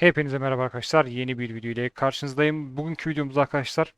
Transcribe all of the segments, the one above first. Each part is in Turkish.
Hepinize merhaba arkadaşlar. Yeni bir video ile karşınızdayım. Bugünkü videomuzda arkadaşlar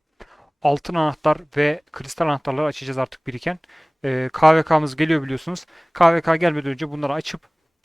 altın anahtar ve kristal anahtarları açacağız artık biriken. Ee, KVK'mız geliyor biliyorsunuz. KVK gelmeden önce bunları açıp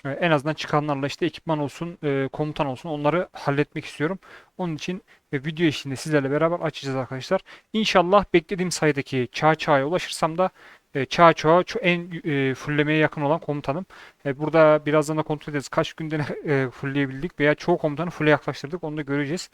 e, en azından çıkanlarla işte ekipman olsun, e, komutan olsun onları halletmek istiyorum. Onun için e, video eşliğinde sizlerle beraber açacağız arkadaşlar. İnşallah beklediğim sayıdaki çağ çağa ulaşırsam da e, çağa şu en e, fullemeye yakın olan komutanım. E, burada birazdan da kontrol edeceğiz. Kaç günde e, fullleyebildik veya çoğu komutanı fulle yaklaştırdık. Onu da göreceğiz.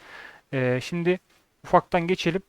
E, şimdi ufaktan geçelim.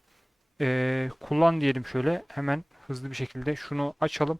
E, kullan diyelim şöyle. Hemen hızlı bir şekilde şunu açalım.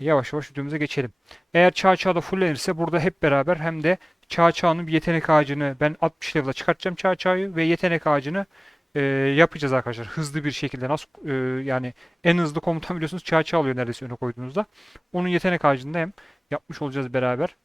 Yavaş yavaş videomuza geçelim. Eğer çağ çağda fullenirse burada hep beraber hem de çağ bir yetenek ağacını ben 60 level'a çıkartacağım çağ ve yetenek ağacını e, yapacağız arkadaşlar. Hızlı bir şekilde nasıl e, yani en hızlı komutan biliyorsunuz çağ çağ alıyor neredeyse öne koyduğunuzda. Onun yetenek ağacını da hem yapmış olacağız beraber.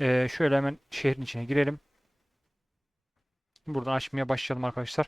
E, şöyle hemen şehrin içine girelim. Buradan açmaya başlayalım arkadaşlar.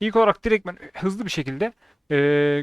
İlk olarak direkt ben hızlı bir şekilde e,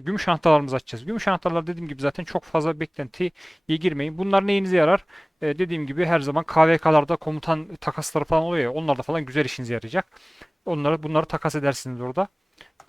gümüş anahtarlarımızı açacağız. Gümüş anahtarlar dediğim gibi zaten çok fazla beklentiye girmeyin. Bunlar neyinize yarar? E, dediğim gibi her zaman KVK'larda komutan takasları falan oluyor ya onlarda falan güzel işinize yarayacak. Onları bunları takas edersiniz orada.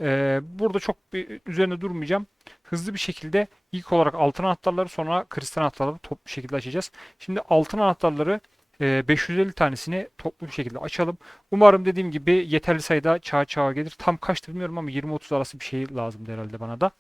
E, burada çok bir üzerine durmayacağım. Hızlı bir şekilde ilk olarak altın anahtarları sonra kristal anahtarları toplu bir şekilde açacağız. Şimdi altın anahtarları e, 550 tanesini toplu bir şekilde açalım. Umarım dediğim gibi yeterli sayıda çağ çağa gelir. Tam kaçtır bilmiyorum ama 20-30 arası bir şey lazım herhalde bana da.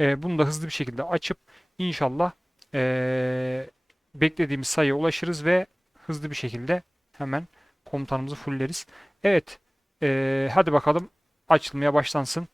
E, bunu da hızlı bir şekilde açıp inşallah e, beklediğimiz sayıya ulaşırız ve hızlı bir şekilde hemen komutanımızı fulleriz. Evet. e, hadi bakalım açılmaya başlansın.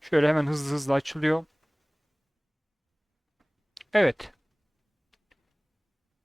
Şöyle hemen hızlı hızlı açılıyor. Evet.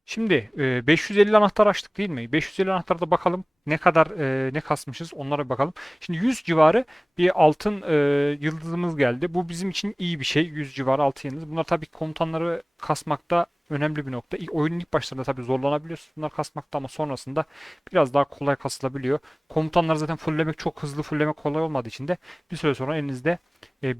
Şimdi e, 550 anahtar açtık değil mi? 550 anahtarda bakalım ne kadar e, ne kasmışız onlara bir bakalım. Şimdi 100 civarı bir altın e, yıldızımız geldi. Bu bizim için iyi bir şey. 100 civarı altın yıldız. Bunlar tabii komutanları kasmakta önemli bir nokta. İlk, oyunun ilk başlarında tabii zorlanabiliyorsunuz bunlar kasmakta ama sonrasında biraz daha kolay kasılabiliyor. Komutanları zaten fulllemek çok hızlı fulllemek kolay olmadığı için de bir süre sonra elinizde e,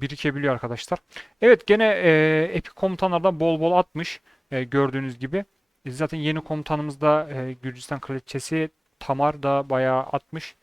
birikebiliyor arkadaşlar. Evet gene e, epik komutanlardan bol bol atmış e, gördüğünüz gibi. E, Zaten yeni komutanımız da e, Gürcistan Kraliçesi Tamar da bayağı atmış.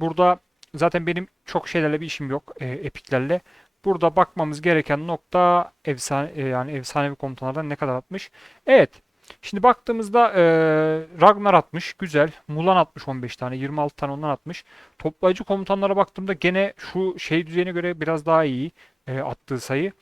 Burada zaten benim çok şeylerle bir işim yok e, epiklerle. Burada bakmamız gereken nokta efsane e, yani efsanevi komutanlardan ne kadar atmış. Evet. Şimdi baktığımızda e, Ragnar atmış. Güzel. Mulan atmış 15 tane. 26 tane ondan atmış. Toplayıcı komutanlara baktığımda gene şu şey düzeyine göre biraz daha iyi e, attığı sayı.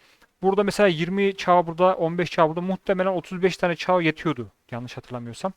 Burada mesela 20 çağ burada 15 çağ burada muhtemelen 35 tane çağ yetiyordu yanlış hatırlamıyorsam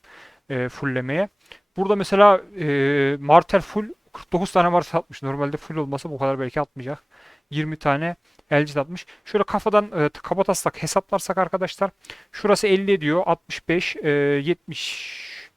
e, fulllemeye. Burada mesela e, Martel full 49 tane Martel atmış. Normalde full olmasa bu kadar belki atmayacak. 20 tane Elcid atmış. Şöyle kafadan e, kabataslak hesaplarsak arkadaşlar şurası 50 ediyor. 65 e, 70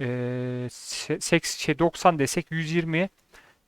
e, 80 şey 90 desek 120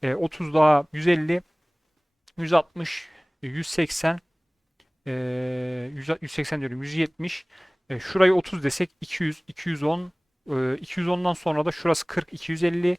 e, 30 daha 150 160 180 e, 100 180 diyorum 170 e, şurayı 30 desek 200 210 e, 210'dan sonra da şurası 40 250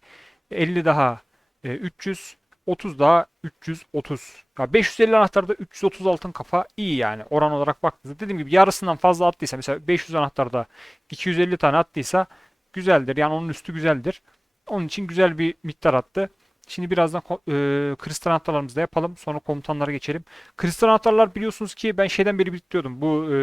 50 daha e, 300 30 daha 330. Ya 550 anahtarda 330 altın kafa iyi yani oran olarak baktığınızda. Dediğim gibi yarısından fazla attıysa mesela 500 anahtarda 250 tane attıysa güzeldir. Yani onun üstü güzeldir. Onun için güzel bir miktar attı. Şimdi birazdan e, kristal anahtarlarımızı da yapalım. Sonra komutanlara geçelim. Kristal anahtarlar biliyorsunuz ki ben şeyden beri bekliyordum. Bu e,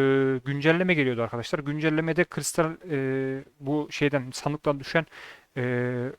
güncelleme geliyordu arkadaşlar. Güncellemede kristal e, bu şeyden sandıktan düşen e,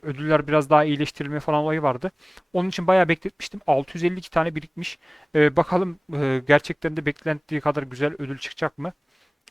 ödüller biraz daha iyileştirilme falan olayı vardı. Onun için bayağı bekletmiştim. 652 tane birikmiş. E, bakalım e, gerçekten de beklendiği kadar güzel ödül çıkacak mı?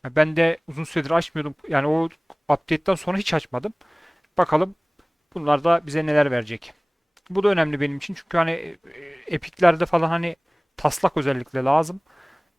Ben de uzun süredir açmıyordum. Yani o update'ten sonra hiç açmadım. Bakalım bunlar da bize neler verecek. Bu da önemli benim için. Çünkü hani e, epiklerde falan hani taslak özellikle lazım.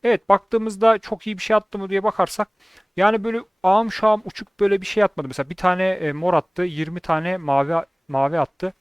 Evet baktığımızda çok iyi bir şey attı mı diye bakarsak yani böyle ağım şağım uçuk böyle bir şey atmadı. Mesela bir tane e, mor attı, 20 tane mavi mavi attı.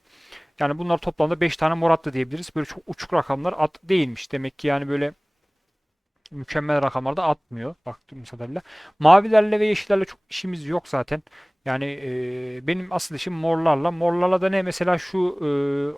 Yani bunlar toplamda 5 tane mor attı diyebiliriz. Böyle çok uçuk rakamlar at değilmiş. Demek ki yani böyle mükemmel rakamlarda atmıyor baktığımız kadarıyla. Mavilerle ve yeşillerle çok işimiz yok zaten. Yani e, benim asıl işim morlarla. Morlarla da ne? Mesela şu e,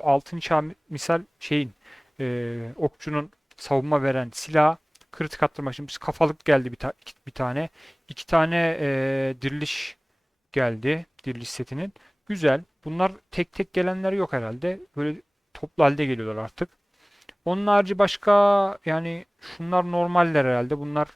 altın çağ misal şeyin e, okçunun savunma veren silah kritik attırmak için biz kafalık geldi bir, ta- iki- bir tane. iki tane e, diriliş geldi. Diriliş setinin. Güzel. Bunlar tek tek gelenler yok herhalde. Böyle toplu halde geliyorlar artık. Onun harici başka yani şunlar normaller herhalde. Bunlar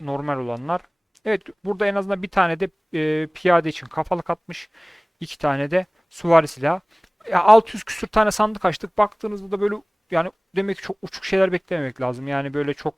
normal olanlar. Evet burada en azından bir tane de e, piyade için kafalık atmış. iki tane de süvari silahı. Ya 600 küsür tane sandık açtık. Baktığınızda da böyle yani demek ki çok uçuk şeyler beklememek lazım. Yani böyle çok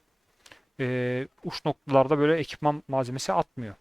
e, uç noktalarda böyle ekipman malzemesi atmıyor.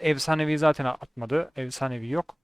Efsanevi zaten atmadı. Efsanevi yok.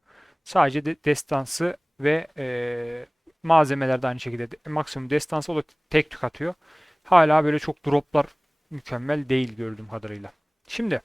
Sadece de destansı ve e, malzemeler de aynı şekilde de- maksimum destansı o da tek tük atıyor. Hala böyle çok droplar mükemmel değil gördüğüm kadarıyla. Şimdi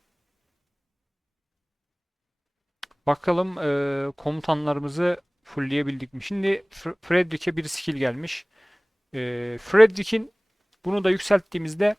bakalım e, komutanlarımızı fullleyebildik mi? Şimdi Fr- Frederick'e bir skill gelmiş. E, Frederick'in bunu da yükselttiğimizde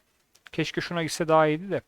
keşke şuna gitse daha iyiydi de.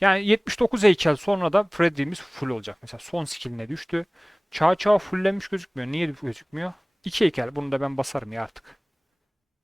Yani 79 heykel sonra da Freddy'miz full olacak. Mesela son skilline düştü. Çağ çağ fulllenmiş gözükmüyor. Niye gözükmüyor? 2 heykel. Bunu da ben basarım ya artık.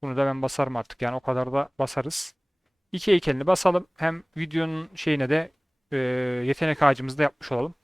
Bunu da ben basarım artık. Yani o kadar da basarız. 2 heykelini basalım. Hem videonun şeyine de e, yetenek ağacımızı da yapmış olalım.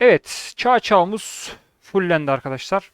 Evet. Çağ çağımız fullendi arkadaşlar.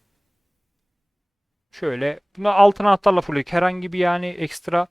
Şöyle. Bunu altın anahtarla fullledik. Herhangi bir yani ekstra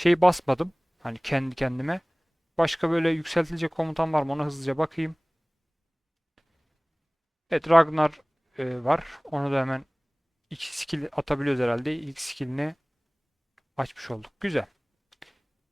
şey basmadım. Hani kendi kendime. Başka böyle yükseltilecek komutan var mı? Ona hızlıca bakayım. Evet Ragnar e, var. Onu da hemen iki skill atabiliyoruz herhalde. İlk skillini açmış olduk. Güzel.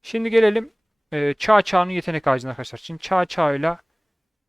Şimdi gelelim e, Çağ Çağ'ın yetenek ağacına arkadaşlar. Şimdi Çağ Çağ'ıyla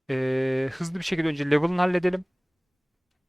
e, hızlı bir şekilde önce level'ını halledelim.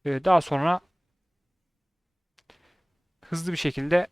E, daha sonra hızlı bir şekilde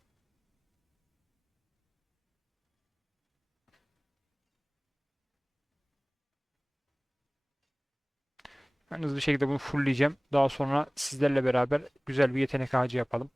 Ben hızlı bir şekilde bunu fullleyeceğim. Daha sonra sizlerle beraber güzel bir yetenek ağacı yapalım.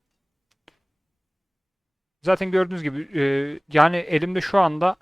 Zaten gördüğünüz gibi e, yani elimde şu anda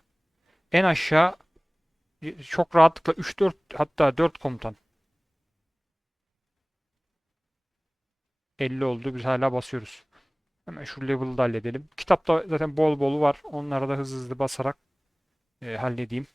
en aşağı e, çok rahatlıkla 3-4 hatta 4 komutan. 50 oldu. Biz hala basıyoruz. Hemen şu level'ı da halledelim. Kitapta zaten bol bol var. Onları da hızlı hızlı basarak e, halledeyim.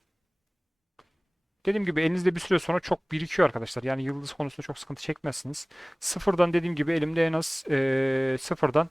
Dediğim gibi elinizde bir süre sonra çok birikiyor arkadaşlar. Yani yıldız konusunda çok sıkıntı çekmezsiniz. Sıfırdan dediğim gibi elimde en az eee, sıfırdan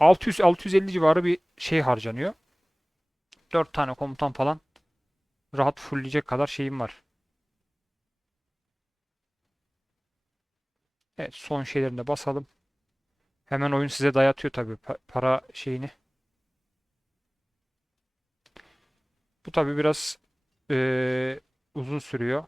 600-650 civarı bir şey harcanıyor. 4 tane komutan falan rahat fullleyecek kadar şeyim var. Evet son şeylerini de basalım. Hemen oyun size dayatıyor tabii pa- para şeyini. Bu tabii biraz eee, uzun sürüyor.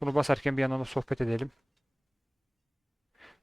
Bunu basarken bir yandan da sohbet edelim.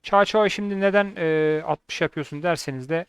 Çağ Çağ'ı şimdi neden e, 60 yapıyorsun derseniz de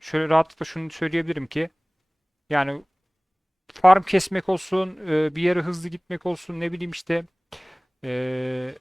şöyle rahatlıkla şunu söyleyebilirim ki yani farm kesmek olsun, e, bir yere hızlı gitmek olsun, ne bileyim işte e,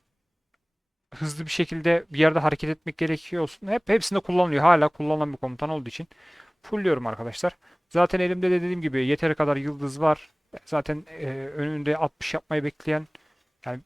hızlı bir şekilde bir yerde hareket etmek gerekiyor olsun. Hep hepsinde kullanılıyor. Hala kullanılan bir komutan olduğu için fullüyorum arkadaşlar. Zaten elimde de dediğim gibi yeteri kadar yıldız var. Zaten e, önünde 60 yapmayı bekleyen yani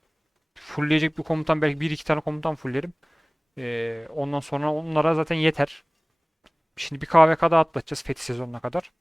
fullleyecek bir komutan belki bir iki tane komutan fulllerim. E, ondan sonra onlara zaten yeter. Şimdi bir KVK daha atlatacağız Fethi sezonuna kadar.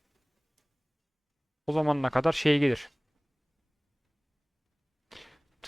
O zamanına kadar şey gelir.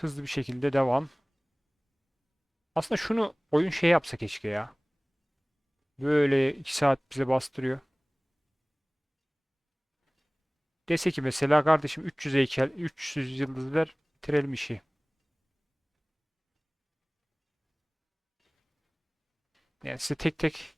Hızlı bir şekilde devam. Aslında şunu oyun şey yapsa keşke ya. Böyle 2 saat bize bastırıyor. Dese ki mesela kardeşim 300 heykel, 300 yıldız ver, bitirelim işi. Yani size tek tek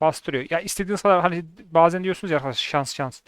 bastırıyor. Ya istediğiniz kadar hani bazen diyorsunuz ya şans şans.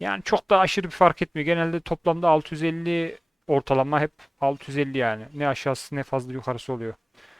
Yani çok da aşırı bir fark etmiyor. Genelde toplamda 650 ortalama hep 650 yani. Ne aşağısı ne fazla yukarısı oluyor.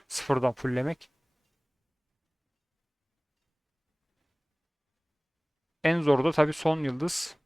Sıfırdan fulllemek. En zoru da tabii son yıldız.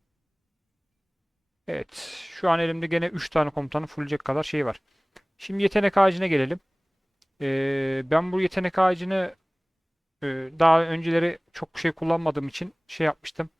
Evet. Şu an elimde gene 3 tane komutanı fullleyecek kadar şey var. Şimdi yetenek ağacına gelelim. Ee, ben bu yetenek ağacını e, daha önceleri çok şey kullanmadığım için şey yapmıştım.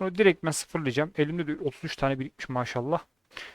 Bunu direkt ben sıfırlayacağım. Elimde de 33 tane birikmiş maşallah.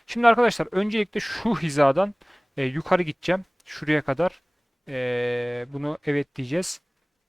Şimdi arkadaşlar öncelikle şu hizadan e, yukarı gideceğim. Şuraya kadar. E, bunu evet diyeceğiz.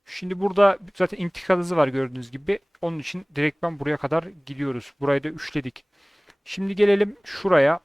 Şimdi burada zaten intikal hızı var gördüğünüz gibi. Onun için direkt ben buraya kadar gidiyoruz. Burayı da üçledik. Şimdi gelelim şuraya.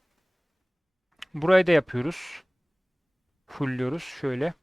Burayı da yapıyoruz. fullliyoruz. Şöyle.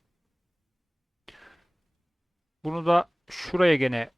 Bunu da şuraya gene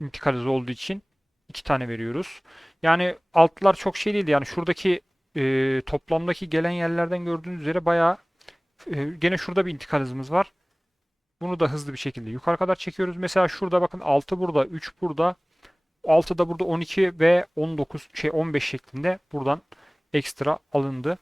intikal hızı olduğu için iki tane veriyoruz. Yani altlar çok şey değildi. Yani şuradaki e, toplamdaki gelen yerlerden gördüğünüz üzere bayağı e, gene şurada bir intikal hızımız var. Bunu da hızlı bir şekilde yukarı kadar çekiyoruz. Mesela şurada bakın 6 burada, 3 burada, 6 da burada 12 ve 19 şey 15 şeklinde buradan ekstra alındı.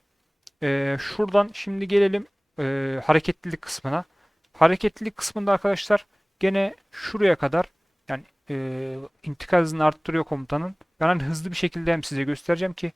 E, şuradan şimdi gelelim e, hareketlilik kısmına. Hareketlilik kısmında arkadaşlar gene şuraya kadar yani e, intikal hızını arttırıyor komutanın. Ben hani hızlı bir şekilde hem size göstereceğim ki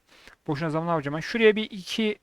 boşuna zaman harcamayın. Şuraya bir iki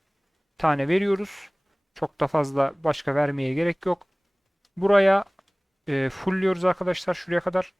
tane veriyoruz. Çok da fazla başka vermeye gerek yok. Buraya e, fullliyoruz arkadaşlar şuraya kadar.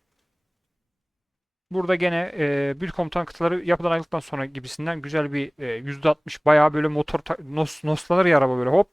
Burada gene e, bir komutan kıtaları yapıdan ayrıldıktan sonra gibisinden güzel bir e, %60 bayağı böyle motor nos, noslanır ya araba böyle hop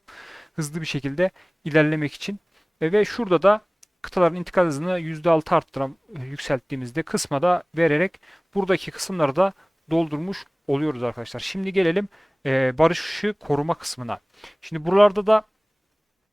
hızlı bir şekilde ilerlemek için. E, ve şurada da kıtaların intikal hızını %6 arttıran e, yükselttiğimizde kısma da vererek buradaki kısımları da doldurmuş oluyoruz arkadaşlar. Şimdi gelelim e, barışı koruma kısmına. Şimdi buralarda da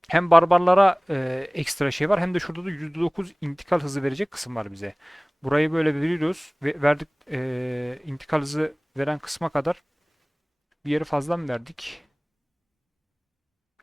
hem barbarlara e, ekstra şey var hem de şurada da %9 intikal hızı verecek kısım var bize. Burayı böyle veriyoruz ve verdik e, intikal hızı veren kısma kadar bir yeri fazla mı verdik?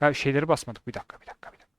Ya şeyleri basmadık. Bir dakika, bir dakika, bir dakika.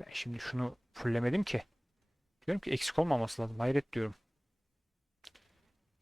Ben şimdi şunu fulllemedim ki. Diyorum ki eksik olmaması lazım. Hayret diyorum.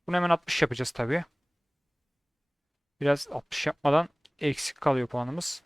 Bunu hemen 60 yapacağız tabii. Biraz 60 yapmadan eksik kalıyor puanımız.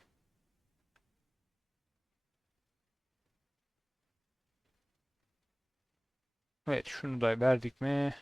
Evet şunu da verdik mi?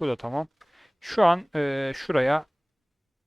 Bu da tamam. Şu an e, şuraya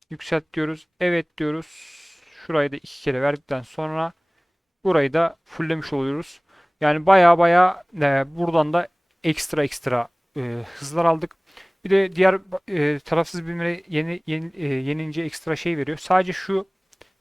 yükselt diyoruz. Evet diyoruz. Şurayı da iki kere verdikten sonra burayı da fulllemiş oluyoruz. Yani baya baya e, buradan da ekstra ekstra e, hızlar aldık. Bir de diğer e, tarafsız birimlere yeni, yeni e, yenince ekstra şey veriyor. Sadece şu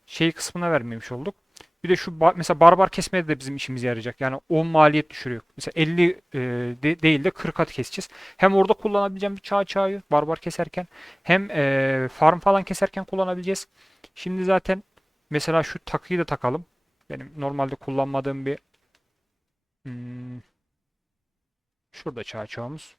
şey kısmına vermemiş olduk. Bir de şu ba- mesela barbar kesmede de bizim işimize yarayacak. Yani 10 maliyet düşürüyor. Mesela 50 e, de- değil de 40 at keseceğiz. Hem orada kullanabileceğim bir çağ çağı barbar keserken hem e, farm falan keserken kullanabileceğiz. Şimdi zaten mesela şu takıyı da takalım. Benim normalde kullanmadığım bir hmm, şurada çağ çağımız.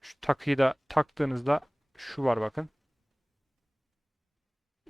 Şu takıyı da taktığınızda şu var bakın.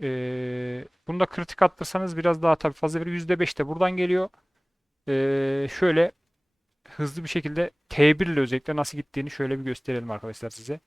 Ee, bunu da kritik attırsanız biraz daha tabii fazla verir. %5 de buradan geliyor. Ee, şöyle hızlı bir şekilde T1 ile özellikle nasıl gittiğini şöyle bir gösterelim arkadaşlar size.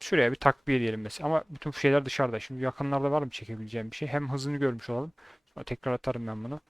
Şuraya bir takviye diyelim mesela. Ama bütün şeyler dışarıda. Şimdi yakınlarda var mı çekebileceğim bir şey? Hem hızını görmüş olalım. Sonra tekrar atarım ben bunu.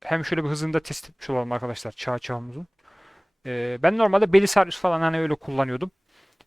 Hem şöyle bir hızını da test etmiş olalım arkadaşlar çağ çağımızın. Ee, ben normalde Belisarius falan hani öyle kullanıyordum.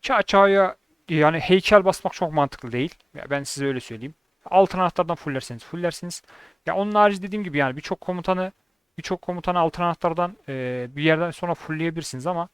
Çağ çağ'a yani heykel basmak çok mantıklı değil. Ya ben size öyle söyleyeyim. Altın anahtardan fullerseniz fullersiniz. Ya onun harici dediğim gibi yani birçok komutanı birçok komutanı altın anahtardan e, bir yerden sonra fullleyebilirsiniz ama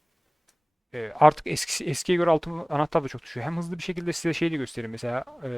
e, artık eskisi, eskiye göre altın anahtar da çok düşüyor. Hem hızlı bir şekilde size şeyi de göstereyim. Mesela e,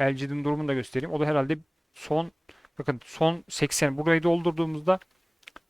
LGD'nin durumunu da göstereyim. O da herhalde son bakın son 80 burayı doldurduğumuzda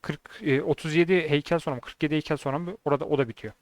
40 e, 37 heykel sonra mı 47 heykel sonra mı orada o da bitiyor.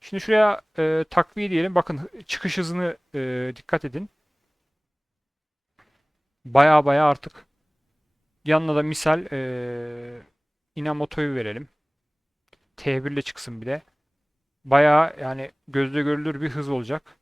Şimdi şuraya e, takviye diyelim. Bakın çıkış hızını e, dikkat edin. Baya baya artık yanına da misal e, Inamoto'yu verelim. T1 ile çıksın bir de. Baya yani gözle görülür bir hız olacak.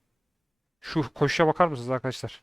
Şu koşuşa bakar mısınız arkadaşlar?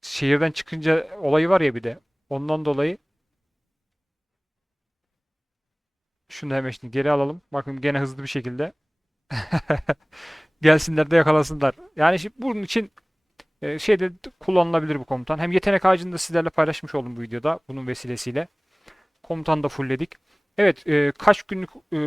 Şehirden çıkınca olayı var ya bir de. Ondan dolayı şunu hemen şimdi geri alalım. Bakın gene hızlı bir şekilde. Gelsinler de yakalasınlar. Yani şimdi bunun için e, şeyde kullanılabilir bu komutan. Hem yetenek ağacını da sizlerle paylaşmış oldum bu videoda. Bunun vesilesiyle. Komutanı da fullledik. Evet e, kaç günlük e,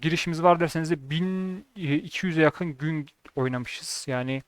girişimiz var derseniz de 1200'e yakın gün oynamışız. Yani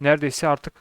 neredeyse artık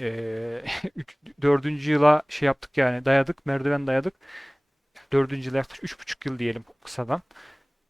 e, 4. yıla şey yaptık yani dayadık. Merdiven dayadık. 4. yıla yaklaşık 3,5 yıl diyelim kısadan.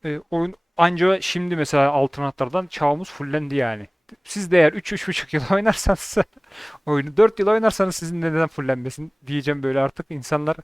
E, oyun anca şimdi mesela altın anahtardan çağımız fullendi yani. Siz de eğer 3-3,5 yıl oynarsanız oyunu 4 yıl oynarsanız sizin de neden fullenmesin diyeceğim böyle artık insanlar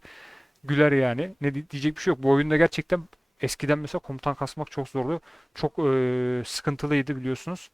güler yani. Ne di- diyecek bir şey yok. Bu oyunda gerçekten eskiden mesela komutan kasmak çok zordu. Çok e, sıkıntılıydı biliyorsunuz.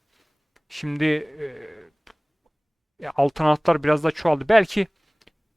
Şimdi e, altın biraz daha çoğaldı. Belki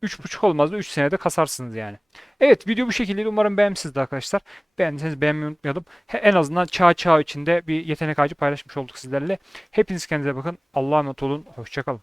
3.5 olmaz da 3 senede kasarsınız yani. Evet video bu şekilde. Umarım beğenmişsinizdir arkadaşlar. Beğendiyseniz beğenmeyi unutmayalım. En azından çağ çağ içinde bir yetenek ağacı paylaşmış olduk sizlerle. Hepiniz kendinize bakın. Allah'a emanet olun. Hoşçakalın.